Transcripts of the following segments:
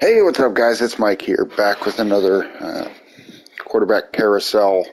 Hey, what's up, guys? It's Mike here, back with another uh, quarterback carousel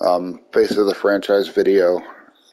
um, face of the franchise video.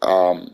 Um,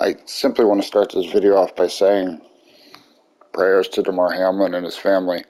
I simply want to start this video off by saying prayers to Damar Hamlin and his family.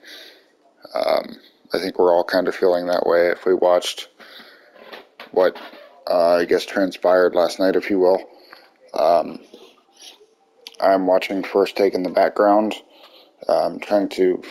Um, I think we're all kind of feeling that way if we watched what uh, I guess transpired last night, if you will. Um, I'm watching First Take in the background um, trying to,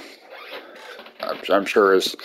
I'm sure as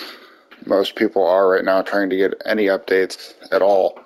most people are right now, trying to get any updates at all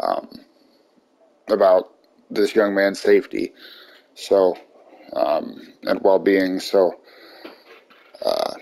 um, about this young man's safety, so um, and well-being. So, uh,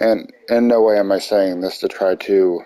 and in no way am I saying this to try to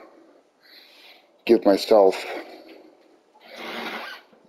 give myself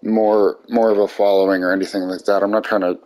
more more of a following or anything like that. I'm not trying to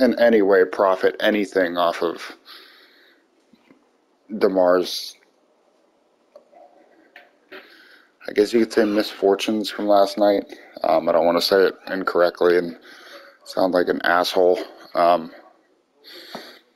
in any way profit anything off of Damar's, I guess you could say misfortunes from last night. Um, I don't want to say it incorrectly and sound like an asshole. Um,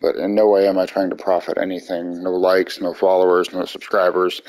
but in no way am I trying to profit anything. No likes, no followers, no subscribers,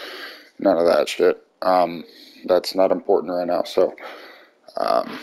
none of that shit. Um, that's not important right now. So, um,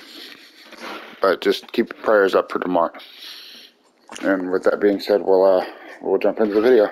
but just keep prayers up for Damar. And with that being said, we'll uh, we'll jump into the video.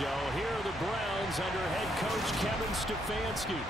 So here are the Browns under head coach Kevin Stefanski.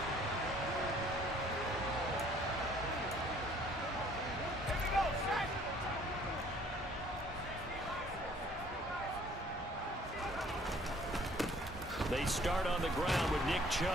They start on the ground with Nick Chubb.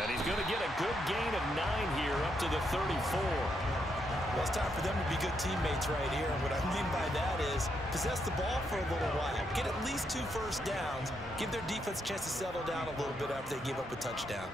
And he's going to get a good gain of nine here up to the 34. Well, it's time for them to be good teammates right here. And what I mean by that is possess the ball for a little while. Get at least two first downs. Give their defense a chance to settle down a little bit after they give up a touchdown.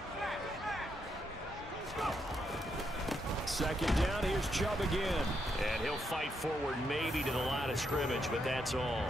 Second down, here's Chubb again. And he'll fight forward maybe to the line of scrimmage, but that's all.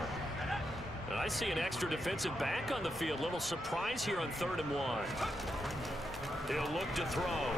And I see an extra defensive back on the field. Little surprise here on third and one. He'll look to throw.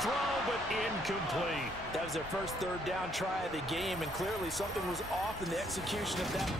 Throw, but incomplete. That was their first third down try of the game, and clearly something was off in the execution of that.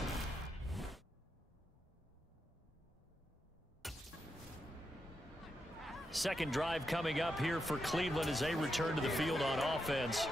Second drive coming up here for Cleveland as they return to the field on offense.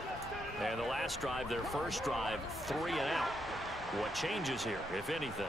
And the last drive, their first drive, three and out. What changes here, if anything?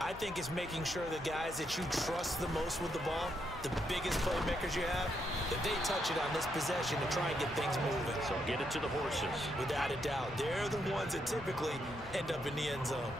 I think it's making sure the guys that you trust the most with the ball, the biggest playmakers you have, that they touch it on this possession to try and get things moving. So get it to the horses. Without a doubt. They're the ones that typically end up in the end zone.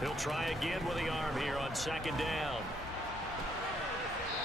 He'll try again with the arm here on second down.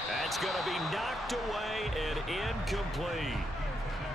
That's going to be knocked away and incomplete.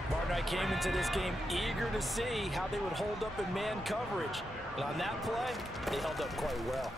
Martin, I came into this game eager to see how they would hold up in man coverage. And on that play, they held up quite well.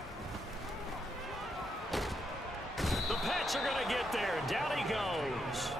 The Pats are going to get there. Down he goes.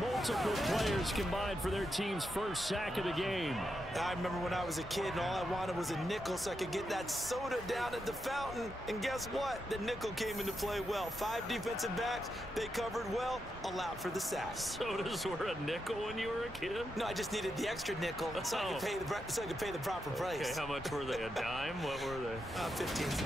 Multiple players combined for their team's first sack of the game. I remember when I was a kid and all I wanted was a nickel so I could get that soda down at the fountain. And guess what? The nickel came into play well. Five defensive backs, they covered well, allowed for the sack. Sodas were a nickel when you were a kid? No, I just needed the extra nickel so, I, could pay the, so I could pay the proper price. Okay, how much were they? A dime? what were they? Uh, 15 cents.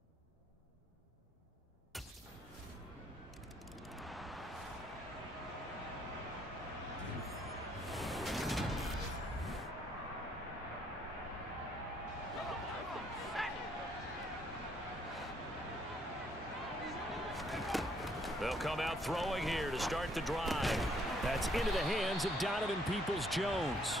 They'll come out throwing here to start the drive. That's into the hands of Donovan Peoples-Jones.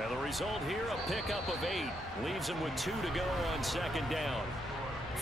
And the result here, a pickup of eight. Leaves him with two to go on second down.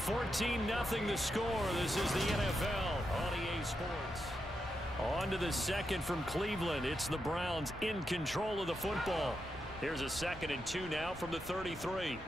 14-0 the score. This is the NFL on EA Sports. On to the second from Cleveland. It's the Browns in control of the football. Here's a second and two now from the 33.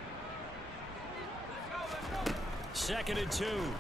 Second and two.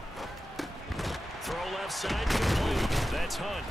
Throw left side complete. That's Hunt.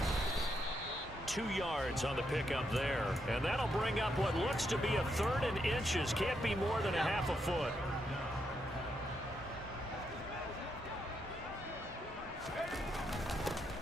Two yards on the pickup there. And that'll bring up what looks to be a third and inches. Can't be more than a half a foot.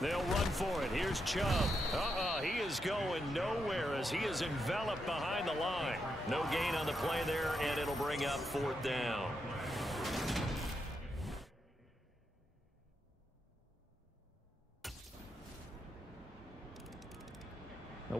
They'll run for it. Here's Chubb. Uh-uh, he is going nowhere as he is enveloped behind the line. No gain on the play there, and it'll bring up fourth down.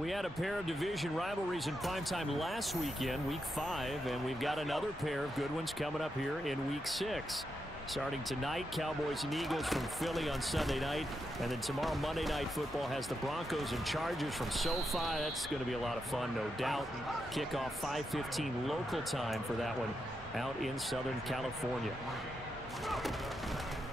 We had a pair of division rivalries in primetime last weekend, week five, and we've got another pair of good ones coming up here in week six. Starting tonight, Cowboys and Eagles from Philly on Sunday night. And then tomorrow, Monday Night Football has the Broncos and Chargers from SoFi. That's going to be a lot of fun, no doubt. Kickoff 5.15 local time for that one out in Southern California.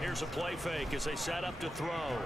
Here's a play fake as they set up to throw.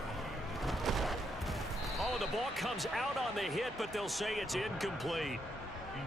Ball comes out on the hit, but they'll say it's incomplete.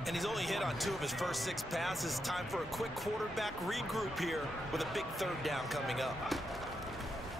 And he's only hit on two of his first six passes. Time for a quick quarterback regroup here with a big third down coming up.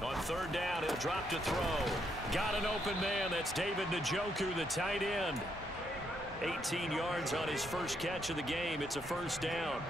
On third down, he'll drop to throw. Got an open man. That's David Njoku, the tight end. 18 yards on his first catch of the game. It's a first down.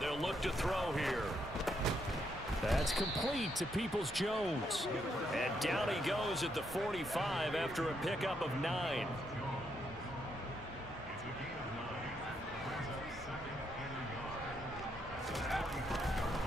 They'll look to throw here. That's complete to Peoples-Jones. And down he goes at the 45 after a pickup of nine.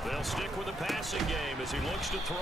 They'll stick with the passing game as he looks to throw.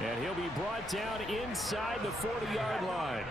And he'll be brought down inside the 40-yard line.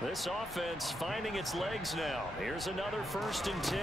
This offense finding its legs now. Here's another first and 10.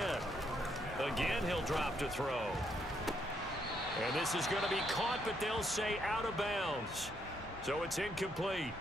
Again, he'll drop to throw. And this is going to be caught, but they'll say out of bounds. So it's incomplete.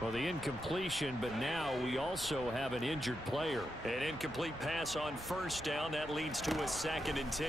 Well, the incompletion, but now we also have an injured player. An incomplete pass on first down. That leads to a second and 10.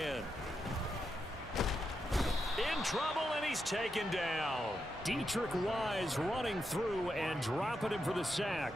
In trouble, and he's taken down. Deatrich Wise running through and dropping him for the sack.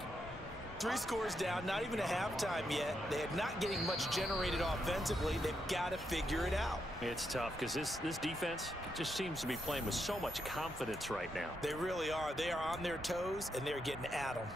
Three scores down, not even a halftime yet. They're not getting much generated offensively. They've got to figure it out. It's tough because this, this defense just seems to be playing with so much confidence right now. They really are. They are on their toes, and they're getting at them.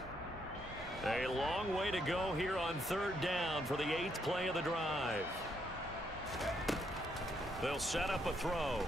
A long way to go here on third down for the eighth play of the drive. They'll set up a throw.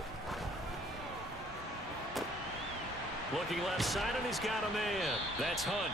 Looking left side, and he's got a man. That's Hunt.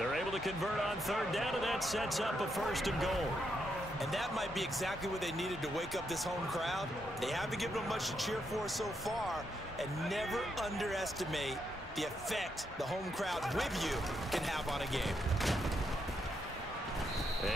They're able to convert on third down, and that sets up a first and goal. And that might be exactly what they needed to wake up this home crowd. They haven't given them much to cheer for so far, and never underestimate the effect the home crowd with you can have on a game.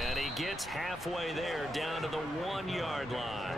And he gets halfway there down to the one-yard line.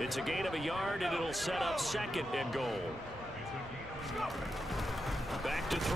It's a gain of a yard, and it'll set up second and goal. Back to throw.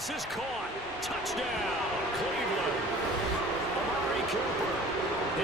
This is caught. Touchdown, Cleveland. Amari Cooper,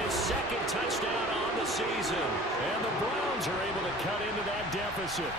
his second touchdown on the season. And the Browns are able to cut into that deficit.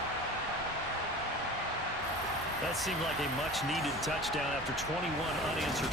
That seemed like a much-needed touchdown after 21 unanswered.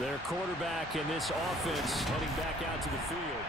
Their quarterback in this offense heading back out to the field.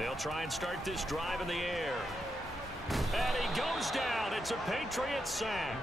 They'll try and start this drive in the air. And he goes down. It's a Patriot sack.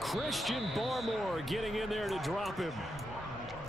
Christian Barmore getting in there to drop him.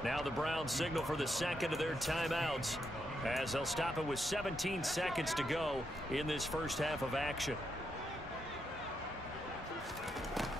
Now the Browns signal for the second of their timeouts as they'll stop it with 17 seconds to go in this first half of action.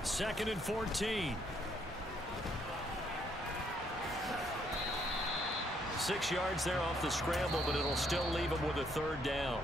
Second and 14. Six yards there off the scramble, but it'll still leave them with a third down.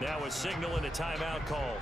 Now a signal and a timeout call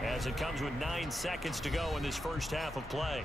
as it comes with nine seconds to go in this first half of play.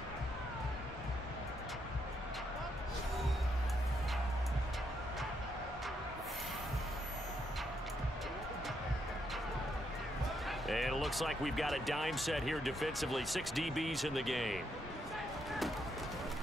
And it looks like we've got a dime set here defensively. Six DBs in the game.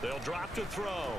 They'll drop to throw.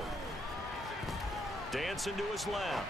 Dancing to his left.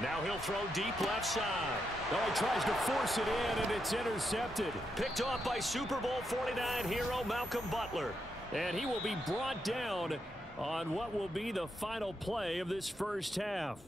Now he'll throw deep left side. Oh, he tries to force it in, and it's intercepted. Picked off by Super Bowl 49 hero Malcolm Butler. And he will be brought down on what will be the final play of this first half.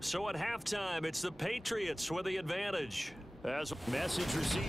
So at halftime, it's the Patriots with the advantage. As message received.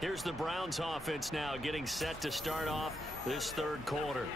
Here's the Browns offense now getting set to start off this third quarter.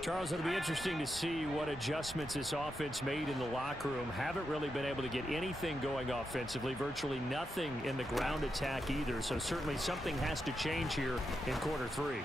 Charles, it'll be interesting to see what adjustments this offense made in the locker room. Haven't really been able to get anything going offensively, virtually nothing in the ground attack either. So certainly something has to change here in quarter three.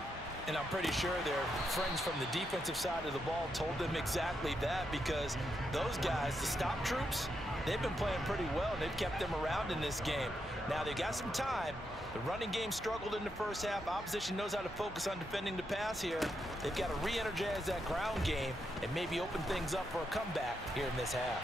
And I'm pretty sure their friends from the defensive side of the ball told them exactly that because those guys, the stop troops, they've been playing pretty well and they've kept them around in this game. Now they've got some time. The running game struggled in the first half. Opposition knows how to focus on defending the pass here. They've got to re-energize that ground game and maybe open things up for a comeback here in this half.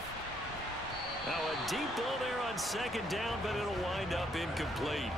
Now a deep ball there on second down, but it'll wind up incomplete.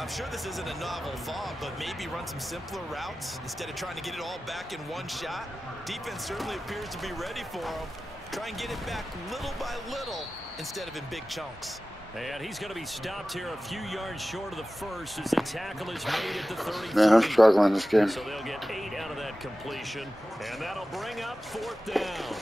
I'm sure this isn't a novel thought, but maybe run some simpler routes instead of trying to get it all back in one shot. Defense certainly appears to be ready for them. Try and get it back little by little instead of in big chunks. And he's going to be stopped here a few yards short of the first as the tackle is made at the 30. Man, I'm struggling this game. So they'll get eight out of that completion, and that'll bring up fourth down.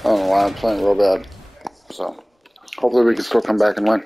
I don't know why I'm playing real bad. So, hopefully we can still come back and win.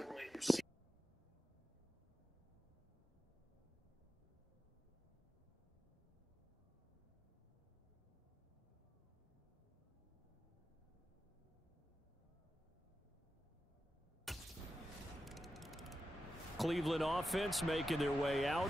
Cleveland offense making their way out.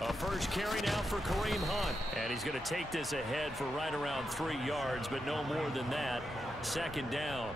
A first carry now for Kareem Hunt. And he's going to take this ahead for right around three yards, but no more than that. Second down.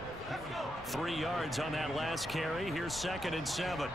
Three yards on that last carry. Here's second and seven.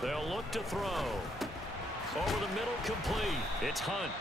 They'll look to throw. Over the middle, complete. It's Hunt.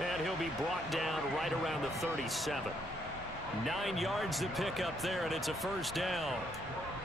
And he'll be brought down right around the 37. Nine yards to pick up there, and it's a first down.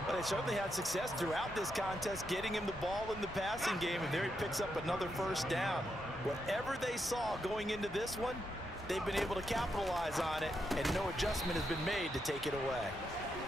Well, they certainly had success throughout this contest getting him the ball in the passing game, and there he picks up another first down. Whatever they saw going into this one, they've been able to capitalize on it, and no adjustment has been made to take it away.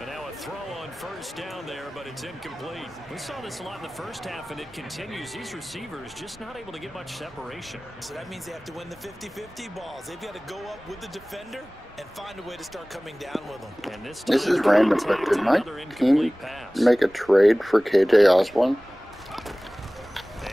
And now a throw on first down there, but it's incomplete. We saw this a lot in the first half, and it continues. These receivers just not able to get much separation. So that means they have to win the 50-50 balls. They've got to go up with the defender and find a way to start coming down with them. And this, This is random, but did Mike King make a trade for KJ Osborn?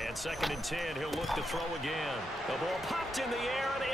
And second and 10, he'll look to throw again. The ball popped in the air and intercepted.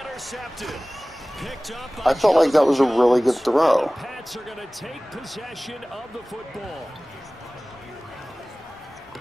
I felt like that was a really good throw. Pats are going to take possession of the football.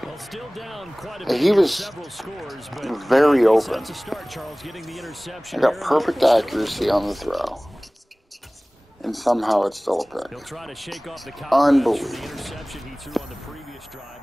Well, still down quite a bit he was scores, very open. Start, Charles, I got perfect accuracy on the throw. And somehow it's still a pick. He'll try to shake off the Unbelievable. The interception he threw on the previous drive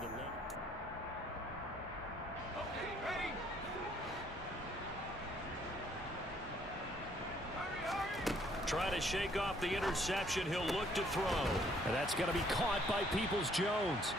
Trying to shake off the interception. He'll look to throw. And that's going to be caught by Peoples-Jones.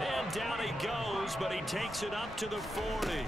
And down he goes, but he takes it up to the 40.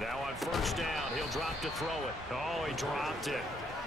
Now on first down, he'll drop to throw it. Oh, he dropped it.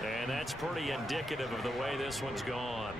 And that's pretty indicative of the way this one's gone.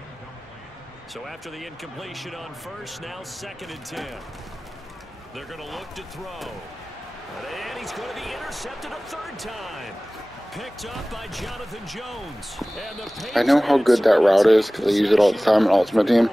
So after the incompletion on first, now second and 10. They're going to look to throw. And he's going to be intercepted a third time. Picked up by Jonathan Jones. I know how good that route is because I use it all the time in Ultimate Team.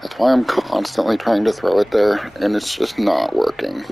That's why I'm constantly trying to throw it there, and it's just not working.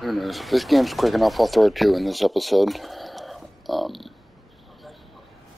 Who knows? If this game's quick enough, I'll throw it two in this episode. Um,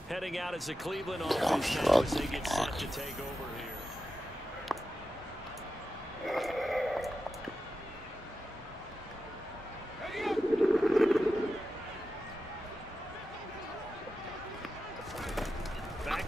Heading out as a Cleveland offense now as they get set to take over here.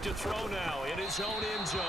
to throw now in end zone.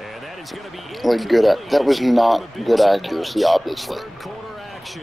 And that is going to be like good at that was not good accuracy, obviously.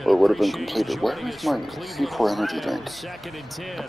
Or would have been completed. Where is my C4 energy drink? Second and ten.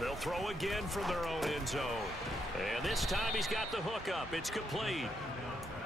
They'll throw again from their own end zone. And this time he's got the hook up. It's complete.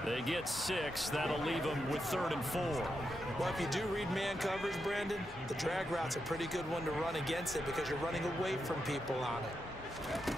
They get six. That'll leave them with third and four. Well, if you do read man coverage, Brandon, the drag route's a pretty good one to run against it because you're running away from people on it.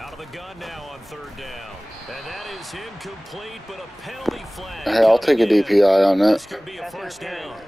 Out of the gun now on third down. And that is incomplete, but a penalty flag. Hey, I'll take a DPI on that. This could be a first down.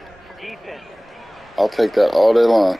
I'll take that all day long.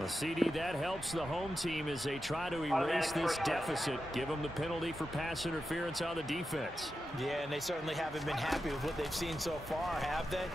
Well, CD, that helps the home team as they try to erase this deficit. Give them the penalty for pass interference on the defense. Yeah, and they certainly haven't been happy with what they've seen so far, have they?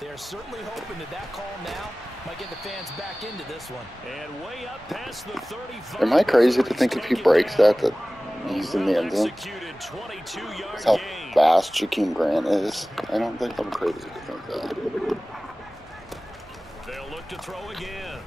They're certainly hoping that that call now might get the fans back into this one. And way up past the 35. Am I crazy to think if he breaks that, that he's in the end zone? That's how fast Jakeem Grant is. I don't think I'm crazy to think that. They'll look to throw again.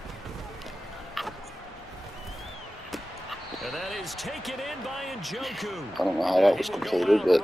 And that is taken in by Njoku. I don't know how that was completed, but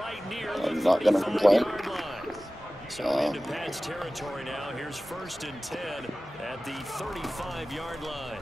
I'm not going to complain. So um, into Pat's territory now. Here's first and 10 at the 35-yard line.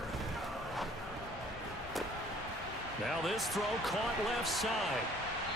Now this throw caught left side.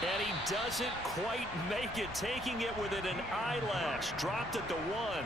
And he doesn't quite make it, taking it with an eyelash. Dropped at the one.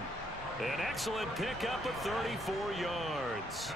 An excellent pickup of 34 yards.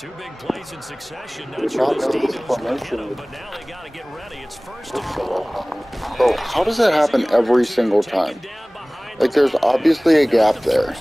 Two big plays in succession. Not sure this team knows him, but now they got to get ready. It's first and goal. Oh, how does that happen every single time? Like, there's obviously a gap there.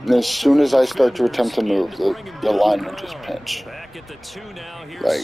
And as soon as I start to attempt to move, the, the lineman just pinch. Like,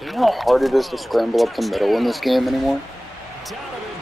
you know how hard it is to scramble up the middle in this game anymore?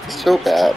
It's so bad.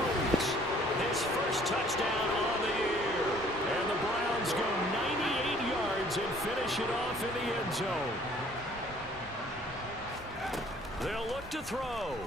Throw.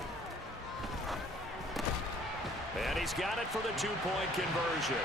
And he's got it for the two-point conversion.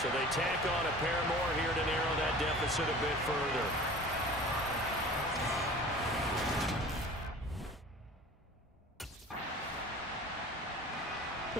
So they tack on a pair more here to narrow that deficit a bit further.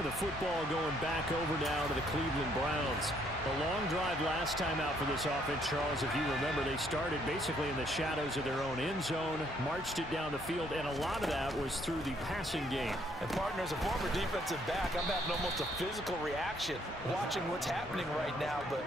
The football going back over now to the Cleveland Browns. The long drive last time out for this offense, Charles, if you remember, they started basically in the shadows of their own end zone, marched it down the field, and a lot of that was through the passing game. And partners, a former defensive back, I'm having almost a physical reaction watching what's happening right now, but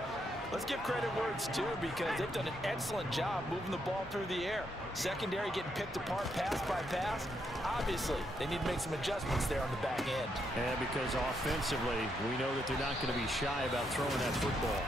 Let's give credit where it's due because they've done an excellent job moving the ball through the air. Secondary getting picked apart pass by pass. Obviously, they need to make some adjustments there on the back end. And because offensively, we know that they're not going to be shy about throwing that football.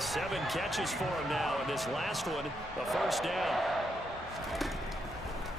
Seven catches for him now, and this last one, a first down.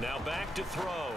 Now back to throw.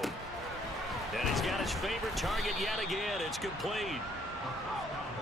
And he's got his favorite target yet again. It's complete.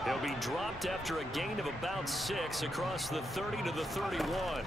He'll be dropped after a gain of about six across the 30 to the 31.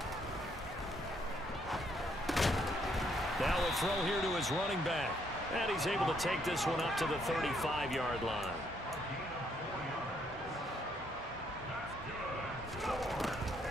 Now a throw here to his running back. And he's able to take this one up to the 35-yard line.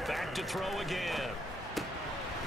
Back to throw again.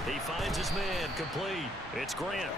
He finds his man complete. It's Grant.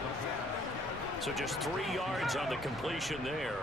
So just three yards on the completion there.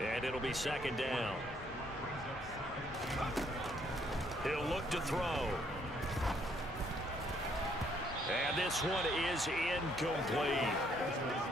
And it'll be second down. He'll look to throw. And this one is incomplete.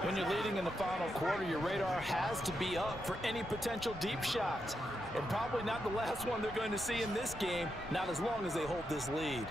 When you're leading in the final quarter, your radar has to be up for any potential deep shots. And probably not the last one they're going to see in this game, not as long as they hold this lead.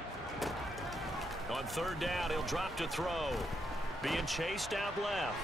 On third down, he'll drop to throw. Being chased out left.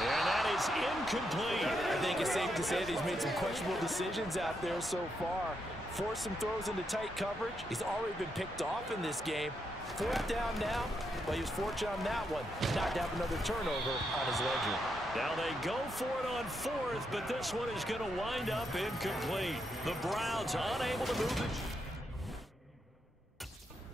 And that is incomplete. I think it's safe to say that he's made some questionable decisions out there so far. Forced some throws into tight coverage. He's already been picked off in this game. Fourth down now, but he was fortunate on that one not to have another turnover on his ledger. Now they go for it on fourth, but this one is going to wind up incomplete. The Browns unable to move it.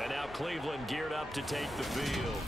And now Cleveland geared up to take the field.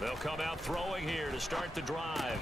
They'll come out throwing here to start the drive.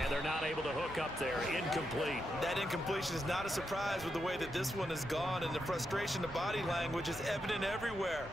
And they're not able to hook up there. Incomplete. That incompletion is not a surprise with the way that this one has gone, and the frustration, the body language is evident everywhere.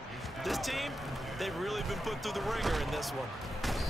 This team, they've really been put through the ringer in this one.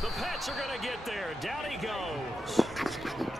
The Pats are going to get there. Down he goes.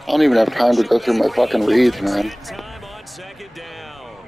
I don't even have time to go through my fucking reads, man. Time on second down.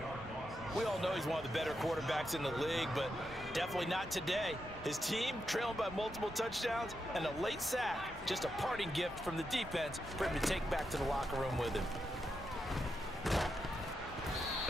We all know he's one of the better quarterbacks in the league, but definitely not today. His team trailing by multiple touchdowns and a late sack. Just a parting gift from the defense for him to take back to the locker room with him.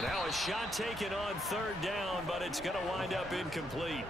Now a shot taken on third down, but it's going to wind up incomplete.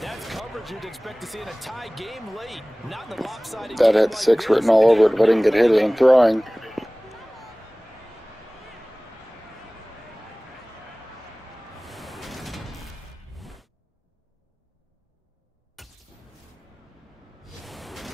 That's coverage you'd expect to see in a tie game late. Not in the lopsided That game had six written all over it if I didn't get hit as I'm throwing.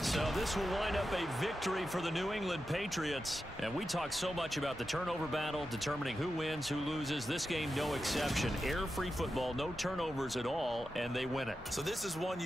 So this will wind up a victory for the New England Patriots. And we talk so much about the turnover battle, determining who wins, who loses. This game, no exception. Air-free football, no turnovers at all, and they win it. So this is one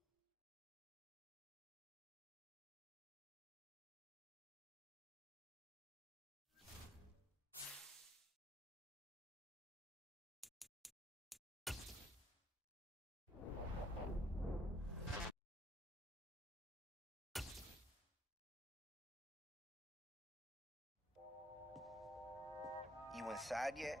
inside yet?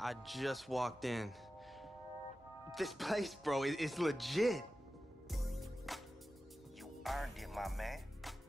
I just walked in. This place, bro, it- it's legit. You earned it, my man.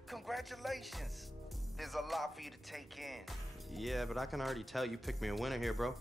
Congratulations. There's a lot for you to take in. Yeah, but I can already tell you picked me a winner here, bro.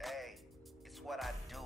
Hey, it's what I do.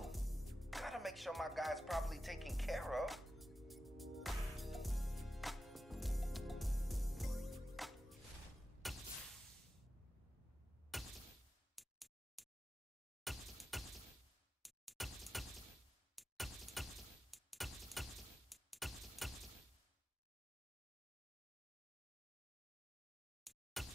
Gotta make sure my guy's properly taken care of.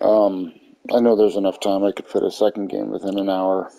Um, I know there's enough time I could fit a second game within an hour,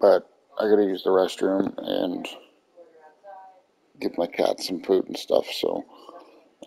but I gotta use the restroom and give my cat some food and stuff. So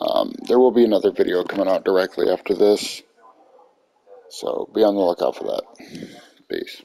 um, there will be another video coming out directly after this. So be on the lookout for that. Peace.